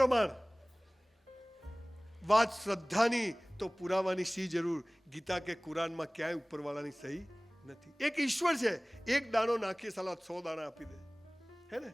પ્રમાણ. વાત શ્રદ્ધાની, તો પુરાવાની સી જરૂર? ગીતા કે કુરાનમાં ક્યાંય ઉપરવાળાની સહી નથી. એક ઈશ્વર છે, એક દાણો નાખીએ સાલા સો દાણા આપી દે. હે ને?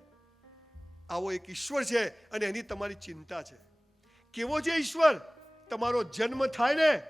આવો એક ઈશ્વર છે અને એની તમારી ચિંતા છે. કેવો છે ઈશ્વર? તમારો જન્મ થાય ને,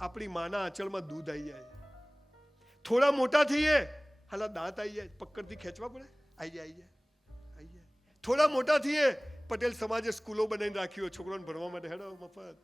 આપણી માના આંચળમાં દૂધ આવી જાય. થોડા મોટા થઈએ, હાલા દાંત આવી જાય. પક્કડથી ખેંચવા પડે? આવી જાય આવી જાય આવી જાય. થોડા મોટા થઈએ પટેલ સમાજે સ્કૂલો બનાવીને રાખી હોય છોકરાઓને ભણવા માટે હેડો મફત.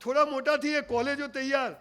થોડા મોટાથી એ કોલેજો તૈયાર.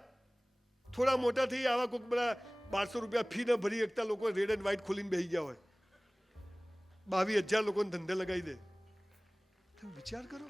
થોડા મોટાથી આવા કોઈક બધા બારસો રૂપિયા ફી ન ભરી શકતા લોકો રેડ એન્ડ વ્હાઇટ ખોલીને બેસી ગયા હોય. બાવીસ હજાર લોકોને ધંધે લગાવી દે. તમે વિચાર કરો.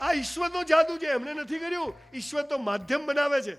આ ઈશ્વરનો જાદુ છે એમણે નથી કર્યું, ઈશ્વર તો માધ્યમ બનાવે છે.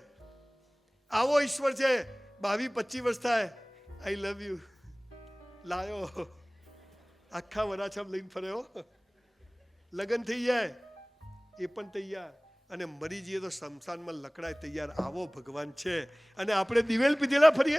આવો ઈશ્વર છે, બાવીસ પચીસ વર્ષ થાય. આઈ લવ યુ લાયો. આખા વરાછામ લઈને ફર્યો. લગ્ન થઈ જાય, એ પણ તૈયાર. અને મરી જઈએ તો શમશાનમાં લકડાય તૈયાર. આવો ભગવાન છે. અને આપણે દિવેલ પીધેલા ફરીએ?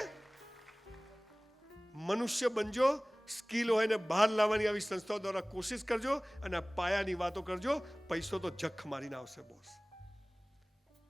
મનુષ્ય બનજો, સ્કિલ હોય ને બહાર લાવવાની આવી સંસ્થાઓ દ્વારા કોશિશ કરજો અને પાયાની વાતો કરજો. પૈસો તો જખ મારીને આવશે બોસ.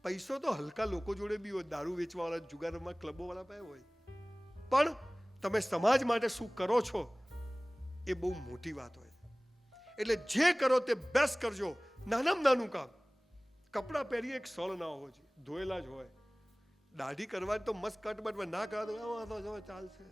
પૈસો તો હલકા લોકો જોડે બી હોય, દારૂ વેચવાવાળા, જુગારમાં, ક્લબોવાળા પાસે હોય. પણ તમે સમાજ માટે શું કરો છો? એ બહુ મોટી વાત હોય. એટલે જે કરો તે બેસ્ટ કરજો. નાનામાં નાનું કામ. કપડાં પહેરીએ એક સળ ના હોવો જોઈએ. ધોયેલા જ હોય. દાઢી કરવાની તો મસ્ત કટ બટ ના કરા તો ચાલશે.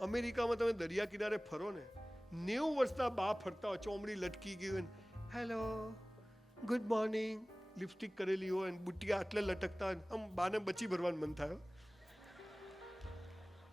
અમેરિકામાં તમે દરિયા કિનારે ફરો ને, નેવું વર્ષના બા ફરતા હોય, ચોમડી લટકી ગઈ હોય હેલો ગુડ મોર્નિંગ લિપસ્ટિક કરેલી હોય ને આટલે લટકતા આમ બાને બચી ભરવાનું મન થાય.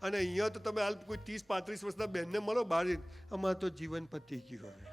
અને અહીંયા તો તમે હાલ કોઈ ત્રીસ, પાંત્રીસ વર્ષના બેનને મળો, બહાર અમારે તો જીવન પતી ગયું હવે.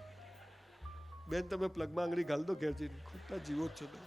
બેન, તમે પ્લગમાં આંગળી ગાલ દો, ઘેર જઈને. ખોટા જીવો જ છો તમે.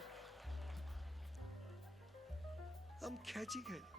આમ ખેંચી ખેંચી.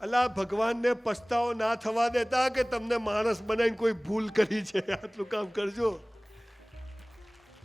અલા, ભગવાનને પસ્તાવો ના થવા દેતા કે તમને માણસ બનાવીને કોઈ ભૂલ કરી છે? આટલું કામ કરજો.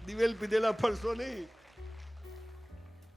દિવેલ પીધેલા ફરશો નહીં.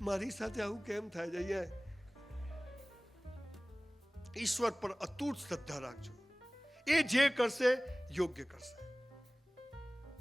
મારી સાથે આવું કેમ થાય અહીંયા ઈશ્વર પર અતૂટ શ્રદ્ધા રાખજો. એ જે કરશે, યોગ્ય કરશે.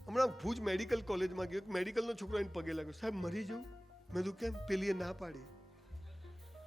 હમણાં ભુજ મેડિકલ કોલેજમાં ગયો મેડિકલનો છોકરો એને પગે લાગ્યો. સાહેબ, મરી જવું મેં તું કેમ? પેલીએ ના પાડી.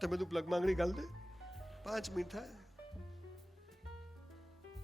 તમે તું પ્લગ માંગણી ગાલ દે. પાંચ મિનિટ થાય.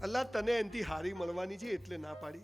અલ્લાહ તને એનથી હારી મળવાની છે એટલે ના પાડી.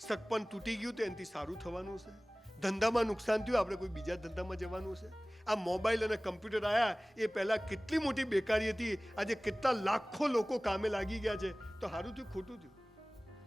સગપણ તૂટી ગયું તો એનથી સારું થવાનું છે ધંધામાં નુકસાન થયું, આપણે કોઈ બીજા ધંધામાં જવાનું છે આ મોબાઈલ અને કમ્પ્યુટર આવ્યા એ પહેલાં કેટલી મોટી બેકારી હતી? આજે કેટલા લાખો લોકો કામે લાગી ગયા છે? તો સારું થયું, ખોટું થયું.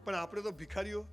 પણ આપણે તો ભિખારીઓ.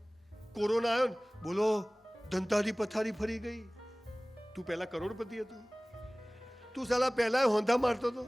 કોરોના આવ્યો ને, બોલો ધંધાની પથારી ફરી ગઈ. તું પહેલાં કરોડપતિ હતું. તું સાલા પહેલાં હોંધા મારતો હતો.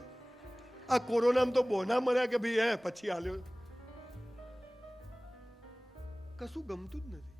આ કોરોનામાં તો બોના મર્યા કે ભાઈ, હે, પછી હાલ્યો. કશું ગમતું જ નથી.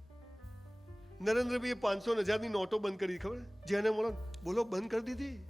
નરેન્દ્રભાઈએ પાંચસો હજારની નોટો બંધ કરી ખબર? જેને બોલો બોલો, બંધ કરી દીધી.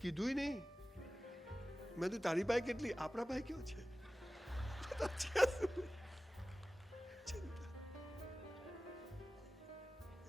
કીધું નહીં. મેં તું તારી પાસે કેટલી? આપણા પાસે કયો છે.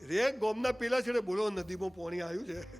રે, ગોમના પેલા છેડે બોલો, નદીમાં પાણી આવ્યું છે.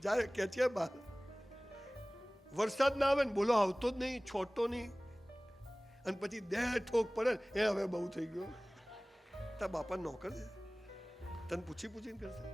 જાય કે છે બહાર વરસાદ ના આવે ને બોલો, આવતો જ નહીં છોટતો નહીં. અને પછી દેહ ઠોક પડે એ હવે બહુ થઈ ગયો. તાર બાપા નોકર છે. તને પૂછી પૂછીને કરશે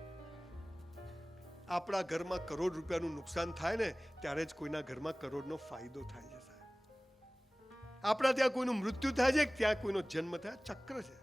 આપણા ઘરમાં કરોડ રૂપિયાનું નુકસાન થાય ને, ત્યારે જ કોઈના ઘરમાં કરોડનો ફાયદો થાય છે, સાહેબ. આપણા ત્યાં કોઈનું મૃત્યુ થાય છે, ત્યાં કોઈનો જન્મ થાય ચક્ર છે.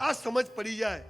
આ સમજ પડી જાય.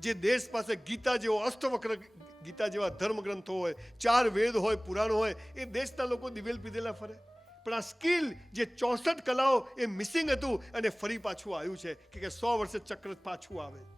જે દેશ પાસે ગીતા જેવો અષ્ટવક્ર ગીતા જેવા ધર્મ ગ્રંથો હોય, ચાર વેદ હોય, પુરાણ હોય, એ દેશના લોકો દિવેલ પીધેલા ફરે. પણ આ સ્કિલ જે ચોસઠ કલાઓ એ મિસિંગ હતું અને ફરી પાછું આવ્યું છે કે સો વર્ષે ચક્ર પાછું આવે.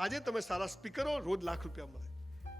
આજે તમે સારા સ્પીકરો, રોજ લાખ રૂપિયા મળે.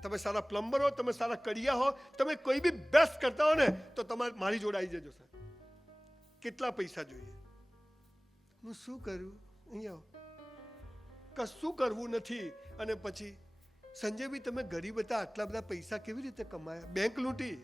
તમે સારા પ્લમ્બર, તમે સારા કડિયા હો, તમે કોઈ બી બેસ્ટ કરતા હો ને, તો તમારે, મારી જોડે આવી જજો, સાહેબ. કેટલા પૈસા જોઈએ? હું શું કરું? અહીંયા. કશું કરવું નથી. અને પછી સંજયભાઈ તમે ગરીબ હતા, આટલા બધા પૈસા કેવી રીતે કમાયા? બેંક લૂંટી.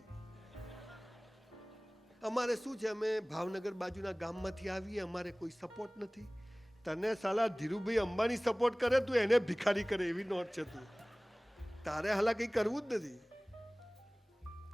અમારે શું છે, અમે ભાવનગર બાજુના ગામમાંથી આવીએ, અમારે કોઈ સપોર્ટ નથી. તને સાલા ધીરુભાઈ અંબાણી સપોર્ટ કરે, તું એને ભિખારી કરે એવી નોટ છે તું. તારે હાલા કંઈ કરવું જ નથી.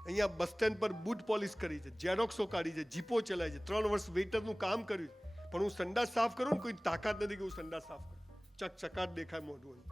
અહીંયા બસ સ્ટેન્ડ પર બૂટ પોલિશ કરી છે જેરોક્સો કાઢી છે જીપો ચલાવી છે, ત્રણ વર્ષ વેઇટરનું કામ કર્યું પણ હું સંડાસ સાફ કરું ને, કોઈ તાકાત નથી કે હું સંડાસ સાફ કરું. ચકચકાટ દેખાય મોઢું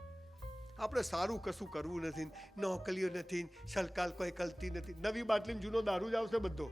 આપણે સારું કશું કરવું નથી નોકલીઓ નથી સલકાલ કોઈ કલતી નથી. નવી બાટલી જૂનો દારૂ જ આવશે બધો.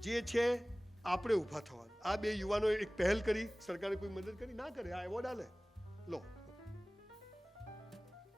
જે છે, આપણે ઊભા થવાનું. આ બે યુવાનોએ એક પહેલ કરી, સરકારે કોઈ મદદ કરી? ના કરે, આ એવોર્ડ આલે. લો.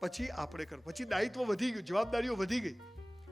પછી આપણે કર, પછી દાયિત્વ વધી ગયું, જવાબદારીઓ વધી ગઈ.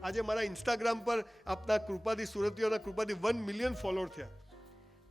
આજે મારા ઇન્સ્ટાગ્રામ પર આપના કૃપાથી સુરતીઓના કૃપાથી વન મિલિયન ફોલોઅર થયા.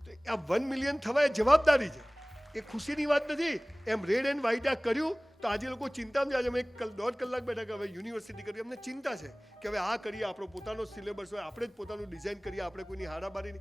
તો આ વન મિલિયન થવા એ જવાબદારી છે. એ ખુશીની વાત નથી. એમ રેડ એન્ડ વ્હાઇટ આ કર્યું તો આજે લોકો ચિંતામાં આજે અમે દોઢ કલાક બેઠા કે હવે યુનિવર્સિટી કરી અમને ચિંતા છે કે હવે આ કરીએ, આપણો પોતાનો સિલેબસ હોય, આપણે જ પોતાનું ડિઝાઇન કરીએ, આપણે કોઈની હારાબારી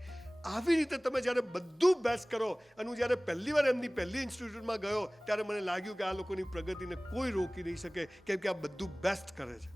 આવી રીતે તમે જ્યારે બધું બેસ્ટ કરો અને હું જ્યારે પહેલી વાર એમની પહેલી ઇન્સ્ટિટ્યૂટમાં ગયો, ત્યારે મને લાગ્યું કે આ લોકોની પ્રગતિને કોઈ રોકી નહીં શકે, કેમ કે આ બધું બેસ્ટ કરે છે.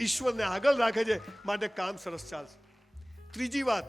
ઈશ્વરને આગળ રાખે છે, માટે કામ સરસ ચાલશે. ત્રીજી વાત,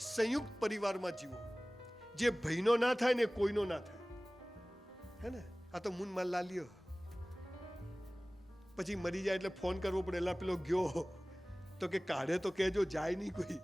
સંયુક્ત પરિવારમાં જીવો. જે ભયનો ના થાય ને કોઈનો ના થાય. હે ને? આ તો મૂન માલ લાલ્યો પછી મરી જાય એટલે ફોન કરવો પડે. એટલે પેલો ગયો. તો કે કાઢે તો કહેજો, જાય નહીં કોઈ.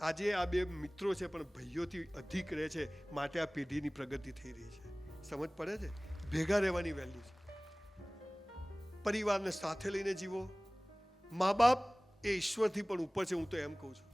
આજે આ બે મિત્રો છે પણ ભાઈઓથી અધિક રહે છે. માટે આ પેઢીની પ્રગતિ થઈ રહી છે. સમજ પડે છે? ભેગા રહેવાની વેલ્યુ છે. પરિવારને સાથે લઈને જીવો. મા બાપ એ ઈશ્વરથી પણ ઉપર છે, હું તો એમ કહું છું.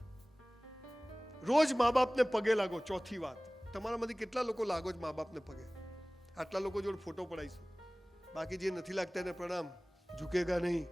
રોજ મા બાપને પગે લાગો, ચોથી વાત. તમારામાંથી કેટલા લોકો લાગો જ મા બાપને પગે? આટલા લોકો જોડે ફોટો પડાવીશું બાકી જે નથી લાગતા એને પ્રણામ. झुकेगा નહીં.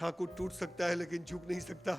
ठाकुर તૂટ सकता હે લેકિન झुक નહીં सकता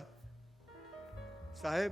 સાહેબ,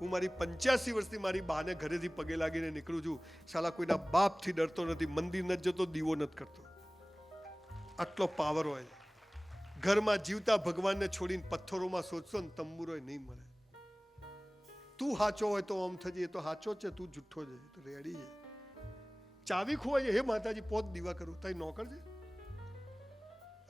હું મારી પંચ્યાસી વર્ષથી મારી બાને ઘરેથી પગે લાગીને નીકળું છું. સાલા કોઈના બાપથી ડરતો નથી. મંદિર નથી જતો, દીવો નથી કરતો. આટલો પાવર હોય. ઘરમાં જીવતા ભગવાનને છોડીને પથ્થરોમાં શોધશો ને તંબુરો નહીં મળે. તું સાચો હોય તો આમ થજે તો સાચો છે, તું જુઠ્ઠો છે તો રેડી છે. ચાવી ખોવાય હે માતાજી, પોત દીવા કરું. તઈ નોકર છે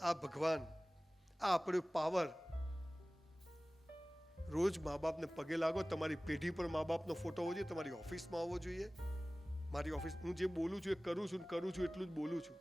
આ ભગવાન, આ આપણો પાવર. રોજ મા બાપને પગે લાગો, તમારી પેઢી પર મા બાપનો ફોટો હોવો જોઈએ, તમારી ઓફિસમાં આવવો જોઈએ. મારી ઓફિસ, હું જે બોલું છું એ કરું છું કરું છું એટલું જ બોલું છું.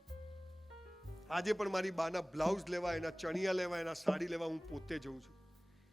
આજે પણ મારી બાના બ્લાઉઝ લેવા, એના ચણિયા લેવા, એના સાડી લેવા હું પોતે જઉં છું.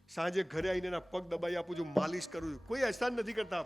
સાંજે ઘરે આવીને એના પગ દબાઈ આપું છું, માલિશ કરું છું. કોઈ અહેસાન નથી કરતા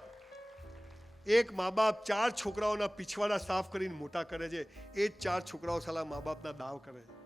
એક મા બાપ ચાર છોકરાઓના પીછવાડા સાફ કરીને મોટા કરે છે, એ જ ચાર છોકરાઓ સાલા મા બાપના દાવ કરે છે.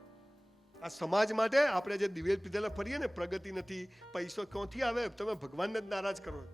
આ સમાજ માટે આપણે જે દિવેલ પીધેલા ફરીએ ને, પ્રગતિ નથી, પૈસો ક્યાંથી આવે? તમે ભગવાનને જ નારાજ કરો.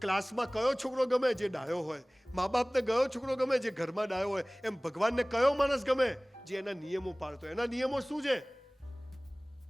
ક્લાસમાં કયો છોકરો ગમે જે ડાયો હોય? મા બાપને કયો છોકરો ગમે જે ઘરમાં ડાયો હોય? એમ ભગવાનને કયો માણસ ગમે જે એના નિયમો પાળતો? એના નિયમો શું છે?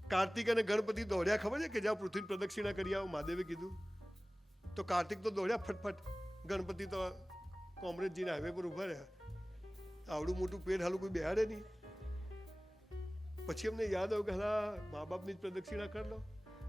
કાર્તિક અને ગણપતિ દોડ્યા ખબર છે કે જ્યાં પૃથ્વી પ્રદક્ષિણા કરી આવો, મહાદેવે કીધું? તો કાર્તિક તો દોડ્યા ફટફટ. ગણપતિ તો કોમરેજજીને હાઈવે પર ઊભા રહ્યા. આવડું મોટું પેટ હાલું કોઈ બેહાડે નહીં. પછી એમને યાદ આવ્યું કે હા મા બાપની જ પ્રદક્ષિણા કરી લો.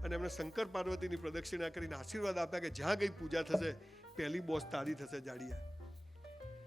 અને એમણે શંકર પાર્વતીની પ્રદક્ષિણા કરીને આશીર્વાદ આપ્યા કે જ્યાં કઈ પૂજા થશે, પહેલી બોસ તારી થશે જાડિયા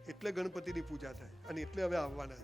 એટલે ગણપતિની પૂજા થાય અને એટલે હવે આવવાના.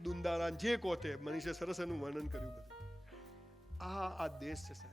દુંદારા જે કોતે, મનીષે સરસ એનું વર્ણન કર્યું બધું. આ આ દેશ છે સાહેબ.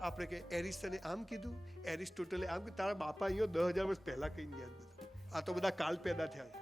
આપણે કે એરિસ્ટને આમ કીધું, એરિસ્ટોટલે આમ કીધું, તારા બાપા અહીંયા દસ હજાર વર્ષ પહેલા કઈ ગયા બધા. આ તો બધા કાલ પેદા થયા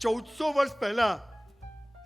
ચૌદસો વર્ષ પહેલા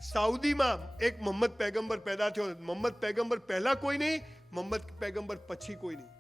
સાઉદીમાં એક મોહમ્મદ પેગમ્બર પેદા થયો મોહમ્મદ પેગમ્બર પહેલા કોઈ નહીં, મોહમ્મદ પેગમ્બર પછી કોઈ નહીં.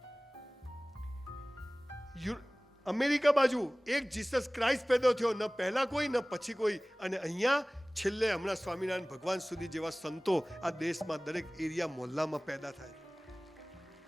અમેરિકા બાજુ એક જીસસ ક્રાઇસ્ટ પેદો થયો. ન પહેલા કોઈ, ન પછી કોઈ. અને અહીંયા છેલ્લે હમણાં સ્વામિનારાયણ ભગવાન સુધી જેવા સંતો આ દેશમાં દરેક એરિયા મોહલ્લામાં પેદા થાય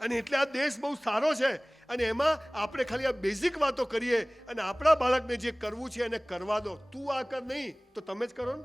અને એટલે આ દેશ બહુ સારો છે. અને એમાં આપણે ખાલી આ બેઝિક વાતો કરીએ અને આપણા બાળકને જે કરવું છે એને કરવા દો. તું આ કર નહીં, તો તમે જ કરો ને.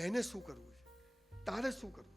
એને શું કરવું છે? તારે શું કરવું છે?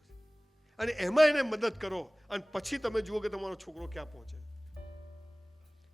અને એમાં એને મદદ કરો અને પછી તમે જુઓ કે તમારો છોકરો ક્યાં પહોંચે.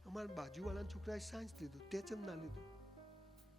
અમારા બાજુવાળાના છોકરાએ સાયન્સ લીધું તે ચમ ના લીધું.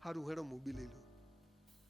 સારું હેડો મૂબી લઈ લો.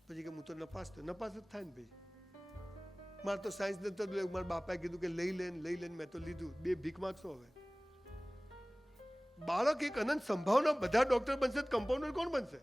પછી કે હું તો નપાસ નપાસ જ થાય ને ભાઈ. મારે તો સાયન્સ નતો લેવું મારા બાપાએ કીધું કે લઈ લે લઈ લે મેં તો લીધું. બે ભીખ માગશો હવે. બાળક એક અનંત સંભાવના, બધા ડોક્ટર બનશે તો કમ્પાઉન્ડર કોણ બનશે?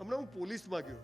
હમણાં હું પોલીસમાં ગયો.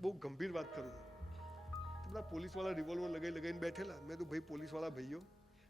બહુ ગંભીર વાત કરું બધા પેલા પોલીસવાળા રિવોલ્વર લગાઈ લગાઈને બેઠેલા. મેં તો ભાઈ, પોલીસવાળા ભાઈઓ,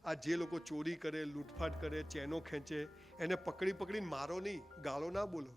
આ જે લોકો ચોરી કરે, લૂંટફાટ કરે, ચેનો ખેંચે, એને પકડી પકડીને મારો નહીં, ગાળો ના બોલો.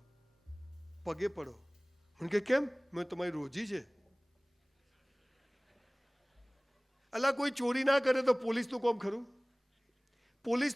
પગે પડો. મને કે, કેમ? મેં તમારી રોજી છે. અલા કોઈ ચોરી ના કરે તો પોલીસનું કોમ ખરું? પોલીસ